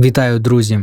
Вітаю, друзі!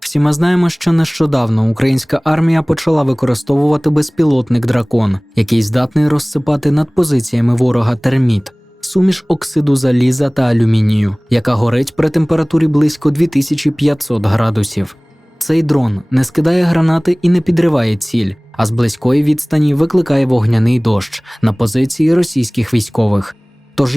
Всі ми знаємо, що нещодавно українська армія почала використовувати безпілотник дракон, який здатний розсипати над позиціями ворога терміт, суміш оксиду заліза та алюмінію, яка горить при температурі близько 2500 градусів. Цей дрон не скидає гранати і не підриває ціль, а з близької відстані викликає вогняний дощ на позиції російських військових. Тож,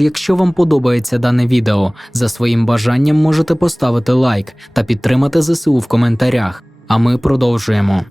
якщо вам подобається дане відео, за своїм бажанням можете поставити лайк та підтримати ЗСУ в коментарях. А ми продовжуємо.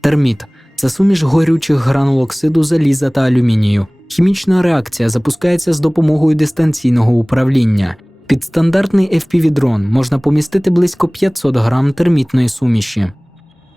Терміт це суміш горючих гранул оксиду заліза та алюмінію. Хімічна реакція запускається з допомогою дистанційного управління. Під стандартний FPV-дрон можна помістити близько 500 грам термітної суміші.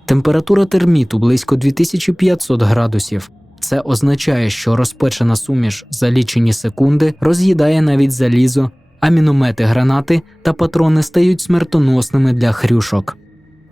Температура терміту близько 2500 градусів. Це означає, що розпечена суміш за лічені секунди роз'їдає навіть залізо, а міномети, гранати та патрони стають смертоносними для хрюшок.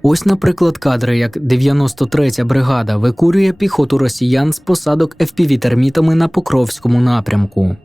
Ось, наприклад, кадри, як 93-я бригада викурює піхоту росіян з посадок FPV-термітами на Покровському напрямку.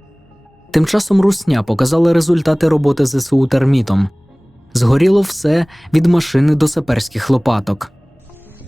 Тим часом Русня показала результати роботи ЗСУ термітом. Згоріло все від машини до саперських лопаток.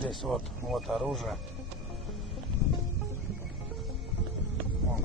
Здесь вот, вот оружие.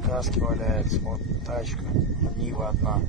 Каски валяется, вот тачка, Нива одна.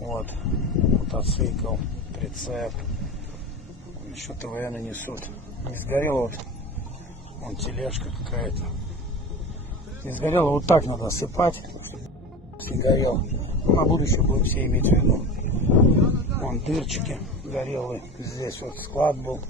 Вот мотоцикл, прицеп. Еще ТВН несут. Не сгорело вот, вон тележка какая-то. Не сгорело, вот так надо сыпать, не горел. На будущее будем все иметь в виду. Вон дырчики горелые. Здесь вот склад был.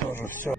Тоже все.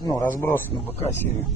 Ну, разбросано БК сильно.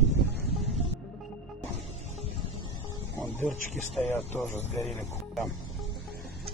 Вон дырчики стоят, тоже сгорели к хуям.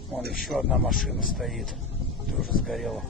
Вон еще одна машина стоит, тоже сгорела.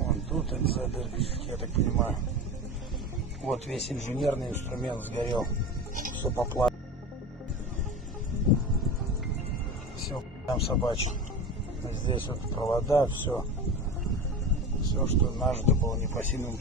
Вон тут НЗ дырочки, я так понимаю. Вот весь инженерный инструмент сгорел. Все поплавило. Все там собачье. Здесь вот провода, все.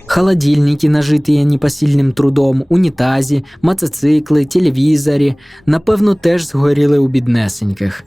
Холодильники, нажитые непосильним трудом, унітазі, мотоцикли, телевізорі, напевно, теж згоріли у біднесеньких.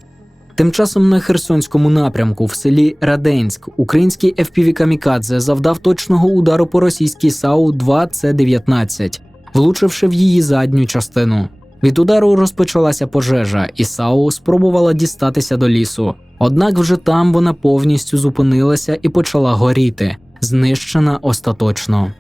Тим часом на Херсонському напрямку в селі Раденськ український FPV Камікадзе завдав точного удару по російській САУ 2 с 19 влучивши в її задню частину. Від удару розпочалася пожежа, і САУ спробувала дістатися до лісу. Однак вже там вона повністю зупинилася і почала горіти, знищена остаточно.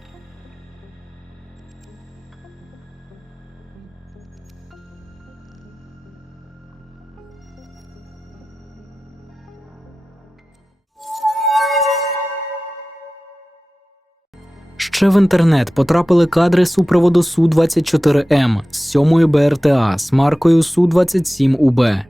Ще в інтернет потрапили кадри супроводу Су-24М з 7-ї БРТА з маркою Су-27УБ.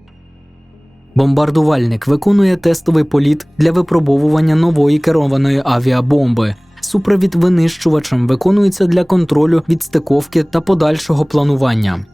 Бомбардувальник виконує тестовий політ для випробовування нової керованої авіабомби. Супровід винищувачем виконується для контролю відстиковки та подальшого планування.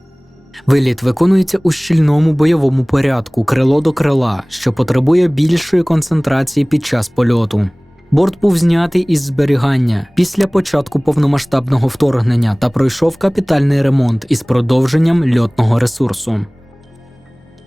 Виліт виконується у щільному бойовому порядку крило до крила, що потребує більшої концентрації під час польоту. Борт був знятий із зберігання після початку повномасштабного вторгнення та пройшов капітальний ремонт із продовженням льотного ресурсу.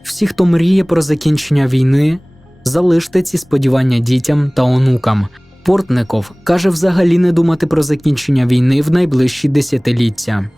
Всі, хто мріє про закінчення війни, залиште ці сподівання дітям та онукам. Портников каже взагалі не думати про закінчення війни в найближчі десятиліття.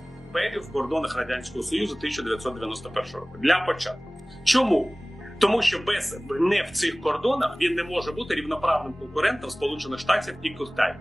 В кордонах Радянського Союзу 1991 року. Для початку. Чому? Тому що без не в цих кордонах він не може бути рівноправним конкурентом Сполучених Штатів і Китаю.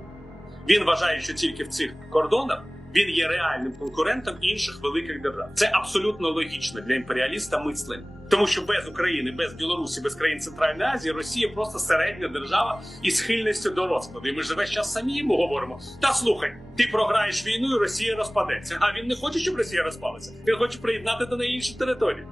Він вважає, що тільки в цих кордонах він є реальним конкурентом інших великих держав. Це абсолютно логічно для імперіаліста мислення. Тому що без України, без Білорусі, без країн Центральної Азії Росія просто середня держава із схильністю до розпаду. І ми ж весь час самі йому говоримо: та слухай, ти програєш війну, і Росія розпадеться. А він не хоче, щоб Росія розпалася. Він хоче приєднати до неї інші території.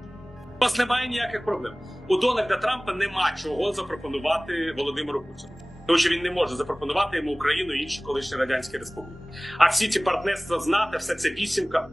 У вас немає ніяких проблем. У Дональда Трампа нема чого запропонувати Володимиру Путіну. Тому що він не може запропонувати йому Україну і інші колишні радянські республіки. А всі ці партнерства з НАТО, все це вісімка.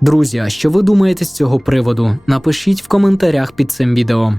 Друзі, а що ви думаєте з цього приводу? Напишіть в коментарях під цим відео.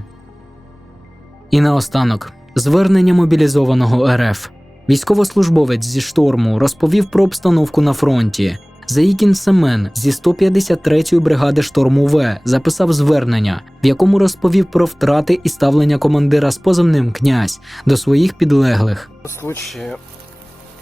І наостанок звернення мобілізованого РФ. Військовослужбовець зі шторму розповів про обстановку на фронті. Заїкін Семен зі 153-ї бригади шторму В записав звернення, в якому розповів про втрати і ставлення командира з позивним князь до своїх підлеглих. В случае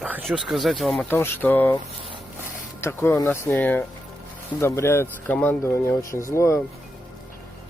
хочу сказать вам о том, что такое у нас не одобряется командование очень злое.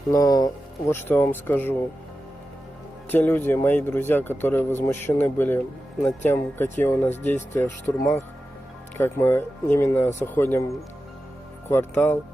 Но вот что я вам скажу. Те люди, мои друзья, которые возмущены были над тем, какие у нас действия в штурмах, как мы именно заходим в квартал,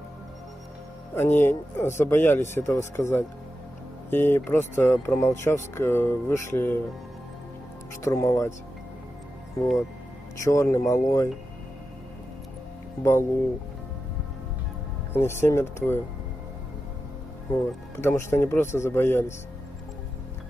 они забоялись этого сказать. И просто промолчав, вышли штурмовать. Вот. Черный, малой, балу. Они все мертвы. Вот. Потому что они просто забоялись.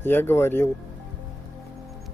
Я говорил.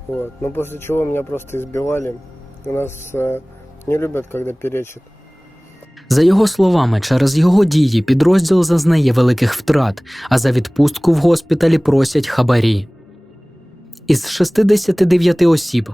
Вот. Но после чего меня просто избивали. У нас э, не любят, когда перечат. За його словами, через його дії підрозділ зазнає великих втрат, а за відпустку в госпіталі просять хабарі. Із 69 осіб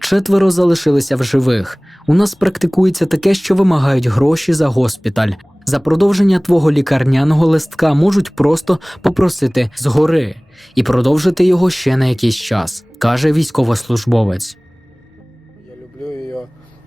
четверо залишилися в живих. У нас практикується таке, що вимагають гроші за госпіталь. За продовження твого лікарняного листка можуть просто попросити згори і продовжити його ще на якийсь час, каже військовослужбовець.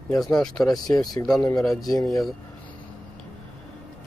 Я знаю, что Россия всегда номер один. Я,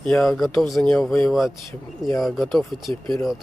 я готов за нее воевать. Я готов идти вперед.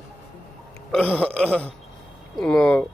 Но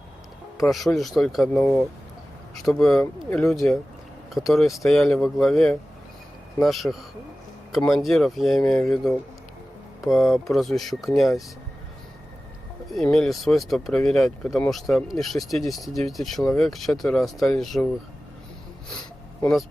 прошу лишь только одного, чтобы люди, которые стояли во главе наших командиров, я имею в виду по прозвищу князь, имели свойство проверять, потому что из 69 человек четверо остались живых. У нас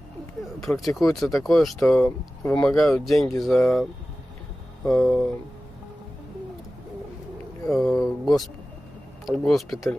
практикуется такое, что вымогают деньги за э, э, гос- госпиталь,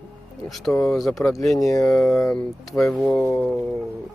что за продление твоего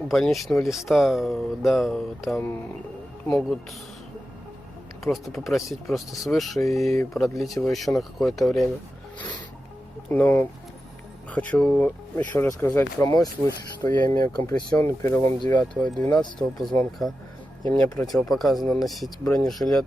больничного листа, да, там могут просто попросить просто свыше и продлить его еще на какое-то время. Но хочу еще рассказать про мой случай, что я имею компрессионный перелом 9 и 12 позвонка, и мне противопоказано носить бронежилет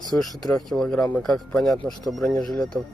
свыше 3 килограмм. И как понятно, что бронежилетов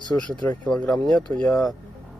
свыше 3 килограмм нету, я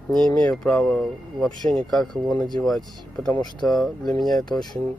не имею права вообще никак его надевать, потому что для меня это очень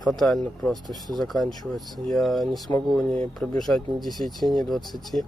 фатально просто все заканчивается. Я не смогу ни пробежать ни 10, ни 20,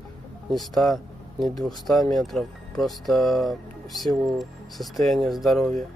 ни 100, ни 200 метров, просто в силу состояния здоровья.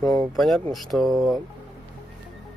Ну, понятно, что,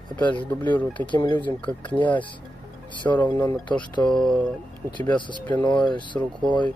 опять же, дублирую таким людям, как князь, все равно на то, что у тебя со спиной, с рукой,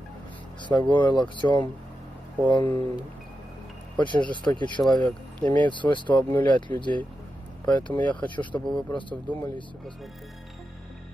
с ногой, локтем, он очень жестокий человек, имеет свойство обнулять людей. Поэтому я хочу, чтобы вы просто вдумались и посмотрели.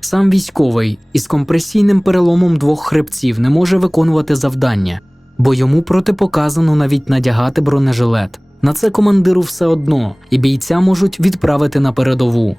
Сам військовий із компресійним переломом двох хребців не може виконувати завдання, бо йому протипоказано навіть надягати бронежилет. На це командиру все одно, і бійця можуть відправити на передову.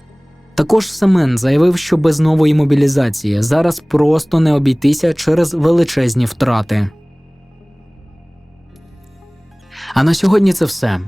Також Семен заявив, що без нової мобілізації зараз просто не обійтися через величезні втрати. А на сьогодні це все.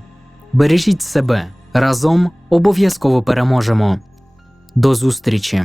Бережіть себе разом обов'язково переможемо. До зустрічі!